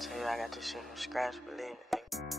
tell you I got this shit from scratch, believe me.